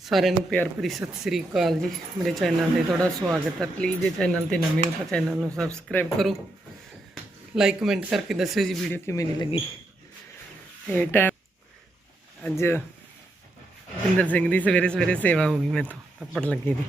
ਸਾਰਿਆਂ ਨੂੰ ਪਿਆਰ ਭਰੀ ਸਤਿ ਸ੍ਰੀ ਅਕਾਲ ਜੀ। ਮੇਰੇ ਚੈਨਲ ਤੇ ਤੁਹਾਡਾ ਸਵਾਗਤ ਹੈ। ਪਲੀਜ਼ ਜੇ ਚੈਨਲ ਤੇ ਨਵੇਂ ਹੋ ਤਾਂ ਚੈਨਲ ਨੂੰ ਸਬਸਕ੍ਰਾਈਬ ਕਰੋ। ਲਾਈਕ ਕਮੈਂਟ ਕਰਕੇ ਦੱਸਿਓ ਜੀ ਵੀਡੀਓ ਕਿਵੇਂ ਦੀ ਲੱਗੀ। ਇਹ ਟਾਈਮ ਅੱਜ ਇੰਦਰ ਸਿੰਘ ਦੀ ਸਵੇਰੇ ਸਵੇਰੇ ਸੇਵਾ ਹੋ ਗਈ ਮੈਥੋਂ, ਥੱਪੜ ਲੱਗੇ ਦੀ।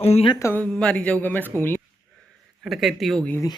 ਉਹੀ ਹੱਥ ਮਾਰੀ ਜਾਊਗਾ ਮੈਂ ਸਕੂਲ। ਨਹੀਂ ਹੋ ਗਈ ਦੀ।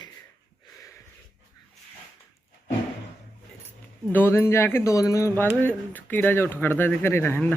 ਦੋ ਦਿਨ ਜਾ ਕੇ, ਦੋ ਦਿਨ ਬਾਅਦ ਕੀੜਾ ਜਿਹਾ ਉੱਠ ਖੜਦਾ ਇਹਦੇ ਘਰੇ ਰਹਿਣ ਦਾ।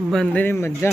ਬੰਦੇ ਨੇ ਮੱਝਾਂ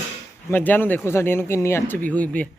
ਮੱਝਾਂ ਨੂੰ ਦੇਖੋ ਸਾਡੀਆਂ ਨੂੰ ਕਿੰਨੀ ਅੱਚ ਵੀ ਹੋਈ ਪਈ ਹੈ।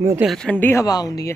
ਵੀ ਉੱਥੇ ਠੰਡੀ ਹਵਾ ਆਉਂਦੀ ਹੈ।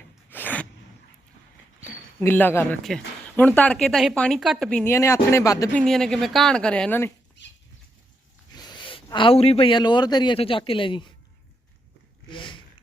ਗਿੱਲਾ ਕਰ ਰੱਖਿਆ। ਹੁਣ ਤੜਕੇ ਤਾਂ ਇਹ ਪਾਣੀ ਘੱਟ ਪੀਂਦੀਆਂ ਨੇ, ਆਥਣੇ ਵੱਧ ਪੀਂਦੀਆਂ ਨੇ, ਕਿਵੇਂ ਘਾਣ ਕਰਿਆ ਇਹਨਾਂ ਨੇ। ਆ ਉਰੀ ਪਈ ਆ, ਲੋਰ ਤੇਰੀ ਇੱਥੋਂ ਚੱਕ ਕੇ ਲੈ ਜੀ।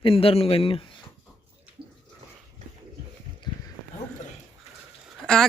ਪਿੰਦਰ ਨੂੰ ਕਹਿੰਦੀ ਆ।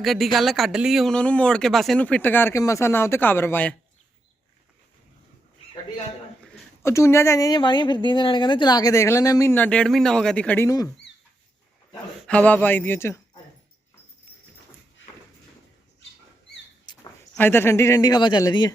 ਗੱਡੀ ਕੱਲ ਕੱਢ ਲਈ, ਹੁਣ ਉਹਨੂੰ ਮੋੜ ਕੇ ਬਸ ਇਹਨੂੰ ਫਿੱਟ ਕਰਕੇ ਮਸਾ ਨਾ ਉਤੇ ਕਵਰ ਪਾਇਆ। ਉਹ ਚੂਈਆਂ ਜਾਈਆਂ ਜਿਹੀਆਂ ਵਾਲੀਆਂ ਫਿਰਦੀਆਂ ਦੇ ਨਾਲੇ ਕਹਿੰਦੇ ਚਲਾ ਕੇ ਦੇਖ ਲੈਣੇ ਮਹੀਨਾ, ਡੇਢ ਮਹੀਨਾ ਹੋ ਗਿਆ ਦੀ ਖੜੀ ਨੂੰ। ਹਵਾ ਪਾਈ ਦੀ ਉਹ ਚ। ਅੱਜ ਤਾਂ ਠੰਡੀ ਠੰਡੀ ਹਵਾ ਚੱਲ ਰਹੀ ਹੈ।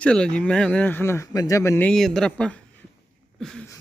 ਚਲੋ ਜੀ, ਮੈਂ ਉਹਦੇ ਹੁਣ ਮੱਝਾਂ ਬੰਨੇ ਹੀ ਉਧਰ ਆਪਾਂ।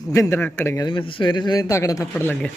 ਬਿੰਦਰ ਅਕੜ ਗਿਆ ਤੇ ਮੈਂ ਤਾਂ ਸਵੇਰੇ ਸਵੇਰੇ ਤਕੜਾ ਥੱਪੜ ਲੱਗਿਆ।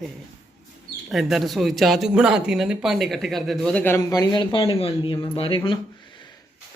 ਤੇ ਇਧਰ ਰਸੋਈ ਚਾਹ ਚੂ ਬਣਾਤੀ ਇਹਨਾਂ ਨੇ, ਭਾਂਡੇ ਇਕੱਠੇ ਕਰਦੇ ਦੋ ਤਾਂ ਗਰਮ ਪਾਣੀ ਨਾਲ ਭਾਂਡੇ ਮਾਂਜਦੀ ਆ ਮੈਂ ਬਾਹਰੇ ਹੁਣ।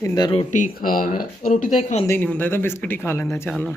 ਪਿੰਦਰ ਰੋਟੀ ਖਾ, ਰੋਟੀ ਤਾਂ ਇਹ ਖਾਂਦਾ ਹੀ ਨਹੀਂ ਹੁੰਦਾ, ਇਹ ਤਾਂ ਬਿਸਕਟ ਹੀ ਖਾ ਲੈਂਦਾ ਚਾਹ ਨਾਲ।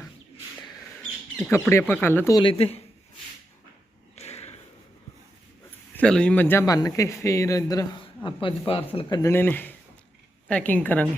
ਤੇ ਕੱਪੜੇ ਆਪਾਂ ਕੱਲ ਧੋ ਲਏ ਤੇ। ਚਲੋ ਜੀ, ਮੱਝਾਂ ਬੰਨ ਕੇ ਫੇਰ ਇੱਧਰ ਆਪਾਂ ਅੱਜ ਪਾਰਸਲ ਕੱਢਣੇ ਨੇ, ਪੈਕਿੰਗ ਕਰਾਂਗੇ।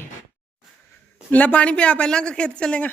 ਲੈ ਪਾਣੀ ਪਿਆ ਪਹਿਲਾਂ ਕਿ ਖੇਤ ਚੱਲੇਗਾ?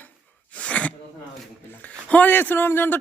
ਹੁਣ ਇਹ ਸੁਣੋ ਜਨ ਤਾਂ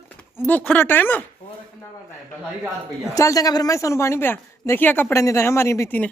ਭੁੱਖ ਦਾ ਟਾਈਮ ਚੱਲ ਚੰਗਾ, ਫਿਰ ਮੈਂ ਸਾਨੂੰ ਪਾਣੀ ਪਿਆ। ਦੇਖੀਆ ਕੱਪੜੇ ਨਹੀਂ ਤਾਂ ਮਾਰੀਆਂ ਬੀਤੀ ਨੇ।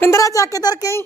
ਪਿੰਦਰਾ, ਚੱਕ ਕੇ ਧਰ ਕੇ ਆਈ।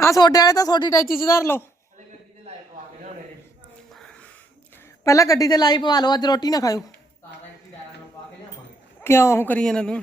ਆ ਸੋਡੇ ਵਾਲੇ ਤਾਂ ਸੋਡੀ ਟੈਚੀ ਚ ਧਰ ਲਓ। ਪਹਿਲਾਂ ਗੱਡੀ ਤੇ ਲਾਈ ਪਵਾ ਲਓ, ਅੱਜ ਰੋਟੀ ਨਾ ਖਾਓ ਕਿਉਂ ਉਹ ਕਰੀ ਇਹਨਾਂ ਨੂੰ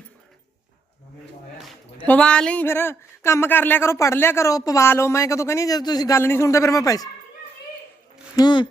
ਪਵਾ ਲਈ ਫਿਰ। ਕੰਮ ਕਰ ਲਿਆ ਕਰੋ ਪੜ ਲਿਆ ਕਰੋ ਪਵਾ ਲਓ। ਮੈਂ ਕਦੋਂ ਕਹਿੰਦੀ ਜੇ ਤੁਸੀਂ ਗੱਲ ਨਹੀਂ ਸੁਣਦੇ ਫਿਰ ਮੈਂ ਪੈਸੇ ਹੂੰ।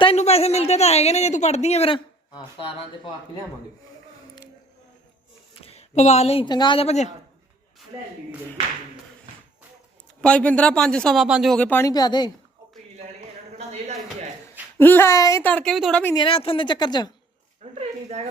ਤੈਨੂੰ ਪੈਸੇ ਮਿਲਦੇ ਤਾਂ ਹੈਗੇ ਨੇ ਜੇ ਤੂੰ ਪੜਦੀ ਆ ਫਿਰ। ਹਾਂ 17 ਦੇ ਪਾ ਕੇ ਲਿਆਵਾਂਗੇ। ਪਵਾ ਲਈ ਚੰਗਾ ਆ ਜਾ ਭੱਜ। ਭਾਈ ਪਿੰਦਰਾ 5 ਸਵਾ 5 ਹੋ ਗਏ ਪਾਣੀ ਪਿਆ ਦੇ। ਲੈ ਇਹ ਤੜਕੇ ਵੀ ਥੋੜਾ ਪੀਂਦੀਆਂ ਨੇ ਹੱਥਾਂ ਦੇ ਚੱਕਰ 'ਚ।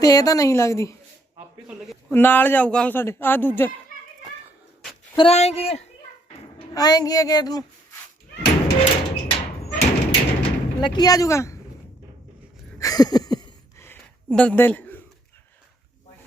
ਤੇ ਇਹ ਤਾਂ ਨਹੀਂ ਲੱਗਦੀ। ਨਾਲ ਜਾਊਗਾ ਉਹ ਸਾਡੇ ਆ ਦੂਜਾ। ਫਿਰ ਆਏਗੀ ਆਏਗੀ ਗੇਟ ਨੂੰ? ਲੱਕੀ ਆ ਜਾਊਗਾ? ਦਰਦਲ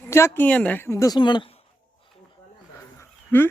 ਚੱਕੀ ਜਾਂਦਾ ਦੁਸ਼ਮਣ? ਹੂੰ?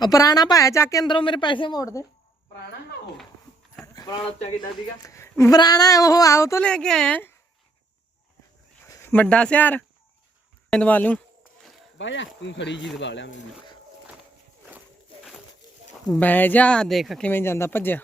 ਆ ਪੁਰਾਣਾ ਪਾਇਆ ਚੱਕ ਕੇ ਅੰਦਰੋਂ ਮੇਰੇ ਪੈਸੇ ਮੋੜ ਦੇ। ਪੁਰਾਣਾ ਚੱਕ ਕਿੱਦਾਂ ਸੀਗਾ? ਪੁਰਾਣਾ ਉਹ ਆਓ ਤੋਂ ਲੈ ਕੇ ਆਇਆ। ਵੱਡਾ ਸਿਆਰ ਦਵਾ ਲੂੰ ਬਾਜਾ ਤੂੰ ਖੜੀ ਜੀ ਦਬਾ ਲਿਆ ਮੈਨੂੰ। ਬਹਿ ਜਾ, ਦੇਖ ਕਿਵੇਂ ਜਾਂਦਾ ਭੱਜਿਆ।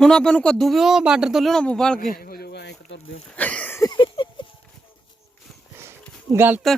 ਹੁਣ ਆਪਾਂ ਨੂੰ ਕੱਦੂ ਵੀ ਉਹ ਬਾਰਡਰ ਤੋਂ ਲਿਆਉਣਾ ਪਊ ਭਾਲ ਕੇ। ਹੋ ਜਾਊਗਾ ਇੱਕ ਤੁਰ ਦਿਓ ਗਲਤ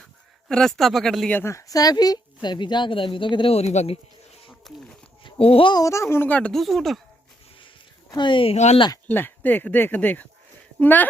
ਰਸਤਾ ਪਕੜ ਲਿਆ ਥਾ ਸੈਫੀ ਸੈਫੀ ਝਾਕਦਾ ਵੀ ਤਾਂ ਕਿਧਰੇ ਹੋਰ ਹੀ ਵਾਗੇ ਉਹ ਉਹ ਤਾਂ ਹੁਣ ਕੱਢ ਦੂ ਸੂਟ। ਹਾਏ, ਆ ਲੈ ਲੈ, ਦੇਖ ਦੇਖ ਦੇਖ। ਨਾ,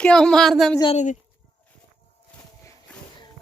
ਕਿਉਂ ਮਾਰਦਾ ਵਿਚਾਰੇ ਦੇ?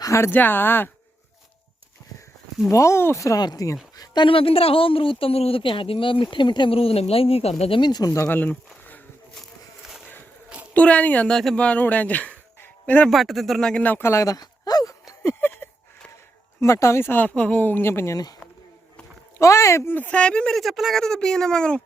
ਹਟ ਜਾ। ਬਹੁਤ ਸ਼ਰਾਰਤੀਆਂ। ਤੈਨੂੰ ਮੈਂ ਪਿੰਦਰਾ ਹੋ ਅਮਰੂਦ ਤੋਂ ਅਮਰੂਦ ਕਿਹਾ ਦੀ ਮੈਂ ਮਿੱਠੇ ਮਿੱਠੇ ਅਮਰੂਦ ਨੇ ਮਲਾਈ ਨਹੀਂ ਕਰਦਾ ਜਮੀਨ ਸੁਣਦਾ ਗੱਲ ਨੂੰ। ਤੁਰਿਆ ਨਹੀਂ ਜਾਂਦਾ ਇੱਥੇ ਬਾਹਰ ਰੋੜਿਆਂ 'ਚ। ਇਹਦੇ ਬੱਟ ਤੇ ਤੁਰਨਾ ਕਿੰਨਾ ਔਖਾ ਲੱਗਦਾ। ਆਊ। ਬੱਟਾਂ ਵੀ ਸਾਫ਼ ਹੋ ਗਈਆਂ ਪਈਆਂ ਨੇ। ਓਏ ਸਾਹਿਬ ਵੀ ਮੇਰੀ ਚੱਪਲਾਂ ਕਾਹਤੋਂ ਦੱਬੀਆਂ ਨੇ ਮਗਰੋਂ?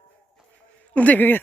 ਦੇਖ ਗਿਆ।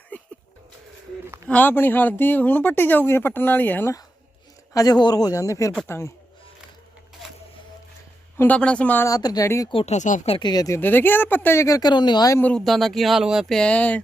ਆ ਆਪਣੀ ਹਲਦੀ ਹੁਣ ਪੱਟੀ ਜਾਊਗੀ, ਇਹ ਪੱਟਣ ਵਾਲੀ ਹੈ ਹਨਾ? ਅਜੇ ਹੋਰ ਹੋ ਜਾਂਦੇ, ਫਿਰ ਪੱਟਾਂਗੇ। ਹੁਣ ਤਾਂ ਆਪਣਾ ਸਮਾਨ ਆ ਤੇ ਡੈਡੀ ਕੋਠਾ ਸਾਫ਼ ਕਰਕੇ ਗਏ ਸੀ ਉਹਦੇ ਦੇਖੀ ਇਹਦੇ ਪੱਤੇ ਜੇ ਕਰੋਨੇ ਆਏ ਅਮਰੂਦਾਂ ਦਾ ਕੀ ਹਾਲ ਹੋਇਆ ਪਿਆ ਹੈ।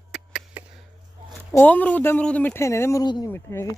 ਉਹ ਮਰੂਦ ਦੇ ਅਮਰੂਦ ਮਿੱਠੇ ਨੇ, ਇਹਦੇ ਅਮਰੂਦ ਨਹੀਂ ਮਿੱਠੇ ਹੈਗੇ।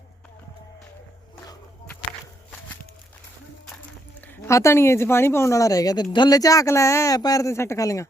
ਆ ਧਣੀਏ 'ਚ ਪਾਣੀ ਪਾਉਣ ਵਾਲਾ ਰਹਿ ਗਿਆ ਤੇ ਥੱਲੇ ਝਾਕ ਲੈ, ਪੈਰ ਤੇ ਸੱਟ ਖਾ ਲਈਆਂ।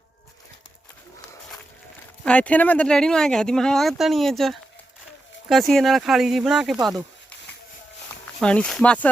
ਆ ਇੱਥੇ ਨਾ ਮੈਂ ਤਾਂ ਡੈਡੀ ਨੂੰ ਐਂ ਐ ਕਹਿਦੀ ਮੈਂ ਆ ਧਣੀਏ 'ਚ। ਕਸੀਏ ਨਾਲ ਖਾਲੀ ਜੀ ਬਣਾ ਕੇ ਪਾ ਦੋ। ਪਾਣੀ। ਬਸ,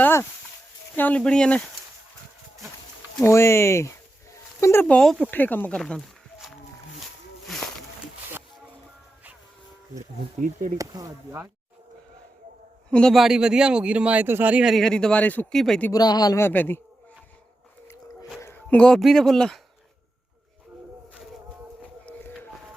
ਕਿਉਂ ਲਿਬੜੀਆਂ ਨੇ ਓਏ ਪਿੰਦਰ ਬਹੁਤ ਪੁੱਠੇ ਕੰਮ ਕਰਦਾ। ਹੁਣ ਤੀ ਬਾੜੀ ਵਧੀਆ ਹੋ ਗਈ ਰਮਾਜ ਤੋਂ ਸਾਰੀ ਹਰੀ ਹਰੀ ਦੁਬਾਰੇ ਸੁੱਕੀ ਪਈ ਤੀ ਬੁਰਾ ਹਾਲ ਹੋਇਆ ਪਿਆ ਗੋਭੀ ਦੇ ਫੁੱਲ।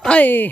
ਆਏ।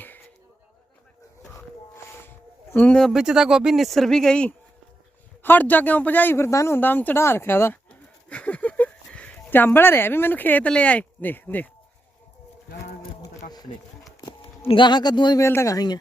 ਵਿੱਚ ਤਾਂ ਗੋਭੀ ਨਿਸਰ ਵੀ ਗਈ। ਹਟ ਜਾ ਕਿਉਂ ਭਜਾਈ ਫਿਰਦਾ ਨੂੰ ਦਮ ਚੜਾ ਰੱਖਿਆ ਦਾ ਚਾਂਬਲ ਰਿਹਾ ਵੀ ਮੈਨੂੰ ਖੇਤ ਲੈ ਆਏ। ਦੇਖ ਦੇਖ। ਗਾਹਾਂ ਕੱਦੂਆਂ ਦੀ ਵੇਲ ਤਾਂ ਗਾਹਾਂ ਹੀ ਆ।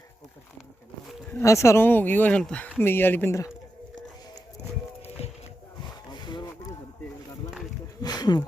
ਆ ਸਰੋਂ ਹੋ ਗਈ ਉਹ ਹੁਣ ਤਾਂ ਮੇਰੀ ਵਾਲੀ ਪਿੰਦਰਾ।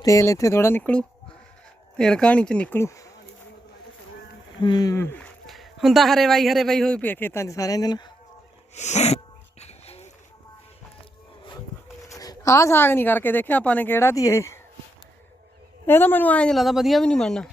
ਤੇਲ ਇੱਥੇ ਥੋੜਾ ਨਿਕਲੂ। ਤੇਲ ਕਹਾਣੀ ਚ ਨਿਕਲੂ। ਹੂੰ, ਹੁਣ ਤਾਂ ਹਰੇ ਵਾਈ ਹਰੇ ਵਾਈ ਹੋਈ ਪਈ ਖੇਤਾਂ 'ਚ ਸਾਰਿਆਂ ਦੇ ਨਾ। ਆਹ ਸਾਗ ਨਹੀਂ ਕਰਕੇ ਦੇਖਿਆ ਆਪਾਂ ਨੇ ਕਿਹੜਾ ਤੀ ਇਹ। ਇਹ ਤਾਂ ਮੈਨੂੰ ਐਂ ਜਿਹਾ ਲੱਗਦਾ ਵਧੀਆ ਵੀ ਨਹੀਂ ਬਣਨਾ।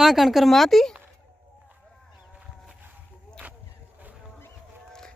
ਆਹ ਕਣਕ ਰਮਾਤੀ।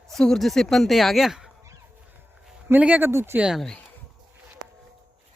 ਸੂਰਜ ਸਿਪਨ ਤੇ ਆ ਗਿਆ। ਮਿਲ ਗਿਆ ਕੱਦੂ ਚਾਲ ਵੇ।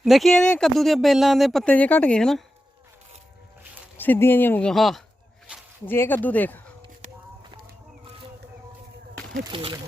ਦੇਖੀ ਇਹਦੇ ਕੱਦੂ ਦੇ ਬੇਲਾਂ ਦੇ ਪੱਤੇ ਜੇ ਘਟ ਗਏ ਹਨਾ। ਸਿੱਧੀਆਂ ਜਿਹੀਆਂ ਹੋ ਗਈਆਂ। ਹਾਂ। ਜੇ ਕੱਦੂ ਦੇਖ।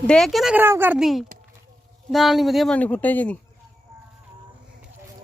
ਦੇਖ ਕੇ ਨਾ ਖਰਾਬ ਕਰਦੀ। ਦਾਲ ਨਹੀਂ ਵਧੀਆ ਬਣਨੀ ਫੁੱਟੇ ਜਿਹੀ ਦੀ।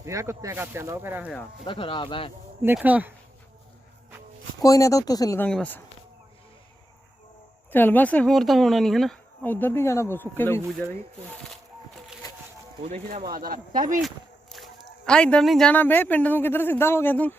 ਇਹ ਕੁੱਤਿਆਂ ਕਾਤਿਆਂ ਦਾ ਉਹ ਕਰਿਆ ਹੋਇਆ? ਉਹ ਤਾਂ ਖਰਾਬ ਹੈ। ਦੇਖਾਂ। ਕੋਈ ਨਾ ਤਾਂ ਉੱਤੋਂ ਸਿੱਲ ਦਾਂਗੇ ਬਸ। ਚੱਲ ਬਸ ਹੋਰ ਤਾਂ ਹੋਣਾ ਨਹੀਂ ਹਨਾ? ਉਧਰ ਦੀ ਜਾਣਾ ਬਹੁਤ ਸੁੱਕੇ ਵੀ। ਲਹੂ ਜਦ ਹੀ ਉਹ ਦੇਖੀ ਨਾ ਮਾਦਾ ਚਾਬੀ। ਆ ਇਧਰ ਨਹੀਂ ਜਾਣਾ ਬੇ ਪਿੰਡ ਨੂੰ ਕਿੱਧਰ ਸਿੱਧਾ ਹੋ ਗਿਆ ਤੂੰ?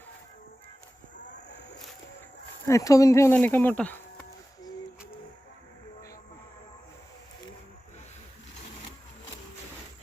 ਇੱਥੋਂ ਵੀ ਨਹੀਂ ਹੁੰਦਾ ਨਿੱਕਾ ਮੋਟਾ।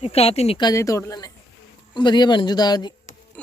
ਇੱਕ ਆਤੀ ਨਿੱਕਾ ਜਿਹਾ ਹੀ ਤੋੜ ਲੈਨੇ ਵਧੀਆ ਬਣ ਜੂ ਦਾਲ ਜੀ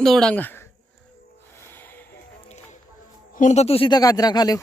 ਦੋ ਡੰਗ। ਹੁਣ ਤਾਂ ਤੁਸੀਂ ਤਾਂ ਗਾਜਰਾਂ ਖਾ ਲਿਓ।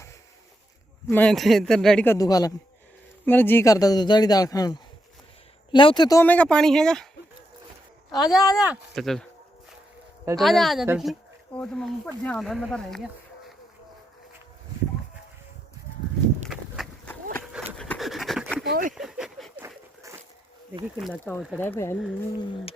ਮੈਂ ਤੇ ਤੇ ਡੈਡੀ ਕੱਦੂ ਖਾ ਲਾਂਗੇ। ਮੇਰਾ ਜੀ ਕਰਦਾ ਦੁੱਧ ਵਾਲੀ ਦਾਲ ਖਾਣ ਨੂੰ। ਲੈ ਉੱਥੇ ਤੋਮੇਗਾ ਪਾਣੀ ਹੈਗਾ। ਆ ਜਾ ਆ ਜਾ। ਚੱਲ ਚੱਲ। ਆ ਜਾ ਆ ਜਾ ਦੇਖੀ। ਉਹ ਤੇ ਮੰਮੂ ਭੱਜਿਆ ਆਉਂਦਾ ਮੈਂ ਤਾਂ ਰਹਿ ਗਿਆ। ਓਏ। ਦੇਖੀ ਕਿੰਨਾ ਚਾਉ ਚੜਿਆ ਪਿਆ ਨੂੰ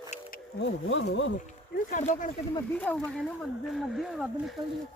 ਓ ਹੋ ਹੋ ਹੋ ਇਹ ਛੱਡ ਦੋ ਕਣਕ ਤੇ ਮੱਦੀ ਖਾਊਗਾ, ਕਹਿੰਦੇ ਮੱਦੀ ਮੱਦੀ ਵੱਧ ਨਿਕਲਦੀ ਹੈ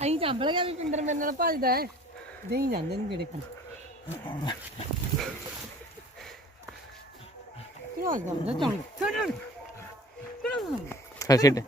ਅਹੀਂ ਚਾਂਬਲ ਗਿਆ ਵੀ ਪਿੰਦਰ ਮੇਰੇ ਨਾਲ ਭੱਜਦਾ ਹੈ। ਦੇਈ ਜਾਂਦੇ ਨੇ ਜਿਹੜੇ ਕੰਮ ਕਿਉਂ ਜਾਂਦਾ ਚੌਂ ਛੱਡ ਛੱਡ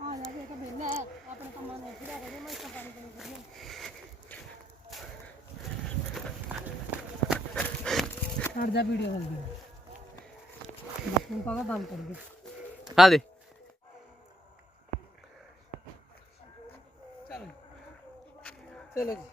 ਆ ਜਾ ਕੇ ਤਾਂ ਬੇਲਾ ਆਪਣੇ ਕੰਮਾਂ ਨੇ ਪੂਰਾ ਕਰੇ ਮੈਂ ਤਾਂ ਪਾਣੀ ਪੀਣੀ ਕਰੀ ਛੱਡ ਜਾ ਵੀਡੀਓ ਬੰਦੀ ਬਾਪੂ ਪਾਗਾ ਬੰਦ ਕਰ ਦੇ ਆ ਦੇ। ਚਲੋ। ਚਲੋ ਜੀ।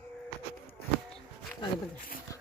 ਆ ਜਾ ਉਹ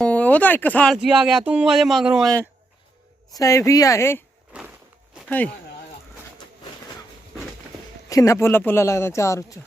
ਉਹ ਤਾਂ ਇੱਕ ਸਾਲ ਚ ਆ ਗਿਆ, ਤੂੰ ਅਜੇ ਮੰਗਰੋਂ ਆਇਆ। ਸੈਫ ਆ ਇਹ। ਹਾਏ। ਕਿੰਨਾ ਪੋਲਾ ਪੋਲਾ ਲੱਗਦਾ ਚਾਰ ਉੱਚ।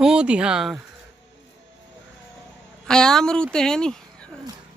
ਹੋ ਦੀ ਹਾਂ। ਆਇਆ ਅਮਰੂਦ ਤੇ ਹੈ ਨਹੀਂ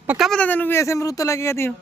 ਪੱਕਾ ਪਤਾ ਤੈਨੂੰ ਵੀ ਐਸੇ ਅਮਰੂਦ ਤੋਂ ਲੈ ਕੇ ਗਈ ਹੋ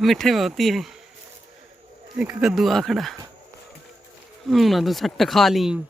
ਮਿੱਠੇ ਬਹੁਤੀ ਹੀ ਇਹ। ਇੱਕ ਕੱਦੂ ਆ ਖੜਾ। ਹੁਣ ਨਾ ਤੂੰ ਸੱਟ ਖਾ ਲਈ।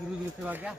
ਗੁਰੂ ਜੀ ਵਗ ਗਿਆ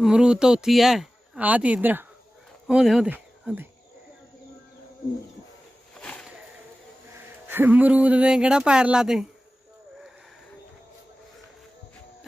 ਅਮਰੂਦ ਤਾਂ ਉੱਥੇ ਹੀ ਹੈ। ਆ ਤੀ ਇਧਰ। ਉਹਦੇ ਉਹਦੇ ਅਮਰੂਦ ਦੇ ਕਿਹੜਾ ਪੈਰ ਲਾਤੇ?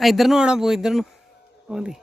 ਇਧਰ ਨੂੰ ਆਉਣਾ ਪਊ, ਇਧਰ ਨੂੰ। ਉਹਦੀ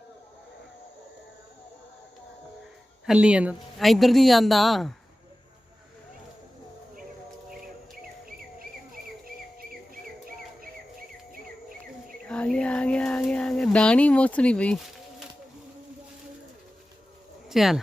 ਹੱਲੀ ਜਾਂਦਾ। ਇਧਰ ਦੀ ਜਾਂਦਾ। ਆ ਗਿਆ ਆ ਗਿਆ ਆ ਗਿਆ ਆ ਗਿਆ। ਡਾਣੀ ਮੋਸਣੀ ਪਈ। ਚੱਲ।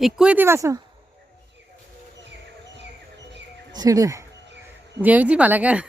ਇੱਕੋ ਹੀ ਦੀ ਬਸ। ਸਿੜ ਜੇਬ ਜੀ ਪਾ ਲਾ ਕਰ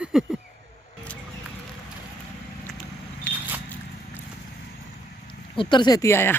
ਉੱਤਰ ਛੇਤੀ ਆਇਆ।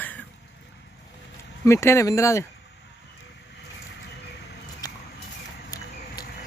ਮਿੱਠੇ ਨੇ ਬਿੰਦਰਾ ਦੇ।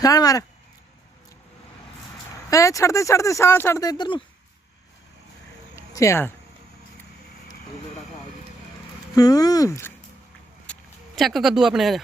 ਛਾਲ ਮਾਰ। ਏ, ਛੱਡ ਦੇ ਛੱਡ ਦੇ ਸਾਲ ਛੱਡ ਦੇ ਇੱਧਰ ਨੂੰ। ਚੱਲ। ਹੂੰ। ਚੱਕ ਕੱਦੂ ਆਪਣੇ ਆ ਜਾ।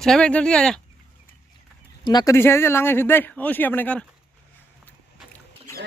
ਸਹਿਬ ਇੱਧਰ ਦੀ ਆ ਜਾ। ਨੱਕ ਦੀ ਸਹਿਰ ਚੱਲਾਂਗੇ ਸਿੱਧੇ। ਉਹ ਸੀ ਆਪਣੇ ਘਰ।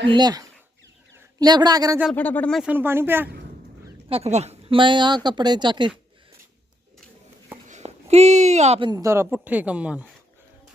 ਲੈ। ਲੈ ਫੜਾ ਕਰਾਂ ਚੱਲ ਫਟਾਫਟ। ਮੈਂ ਸਾਨੂੰ ਪਾਣੀ ਪਿਆ। ਕੱਖ ਪਾ। ਮੈਂ ਆ ਕੱਪੜੇ ਚੱਕ ਕੇ। ਕੀ ਆਪ ਇੰਦਰ ਪੁੱਠੇ ਕੰਮਾਂ ਨੂੰ।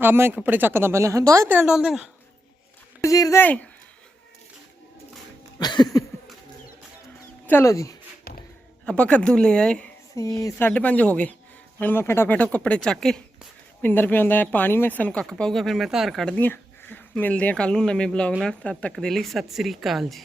ਆ ਮੈਂ ਕੱਪੜੇ ਚੱਕਦਾ ਪਹਿਲਾਂ। ਦੋਏ ਤੇਲ ਡੋਲ ਦੇਗਾ ਜੀਰ ਦੇ ਚਲੋ ਜੀ, ਆਪਾਂ ਕੱਦੂ ਲੈ ਆਏ। ਸੀ 5:30 ਹੋ ਗਏ। ਹੁਣ ਮੈਂ ਫਟਾਫਟ ਉਹ ਕੱਪੜੇ ਚੱਕ ਕੇ ਪਿੰਦਰ ਪਿਆਉਂਦਾ ਹੈ ਪਾਣੀ, ਮੈਂ ਸਾਨੂੰ ਕੱਖ ਪਾਊਗਾ, ਫਿਰ ਮੈਂ ਧਾਰ ਕੱਢਦੀ ਆ ਮਿਲਦੇ ਆ ਕੱਲ ਨੂੰ ਨਵੇਂ ਬਲੌਗ ਨਾਲ, ਤਦ ਤੱਕ ਦੇ ਲਈ ਸਤਿ ਸ੍ਰੀ ਅਕਾਲ ਜੀ।